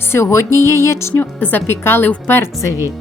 Сьогодні яєчню запікали в перцеві.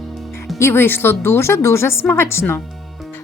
І вийшло дуже-дуже смачно.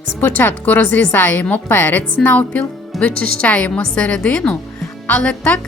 Спочатку розрізаємо перець навпіл, вичищаємо середину, але так,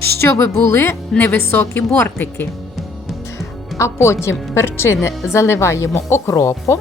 щоб були невисокі бортики. А потім перчини заливаємо окропом.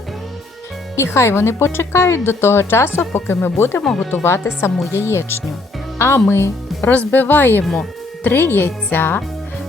І хай вони почекають до того часу, поки ми будемо готувати саму яєчню. А ми розбиваємо 3 яйця,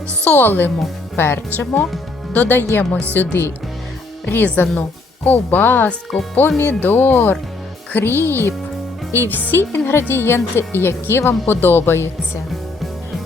солимо, перчимо, додаємо сюди різану ковбаску, помідор, кріп і всі інгредієнти, які вам подобаються.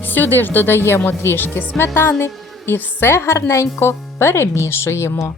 Сюди ж додаємо трішки сметани і все гарненько перемішуємо.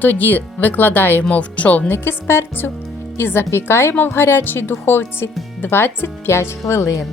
Тоді викладаємо в човники з перцю і запікаємо в гарячій духовці 25 хвилин.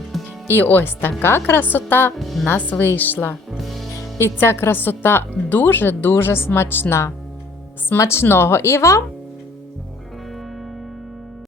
І ось така красота в нас вийшла. І ця красота дуже-дуже смачна. Смачного і вам!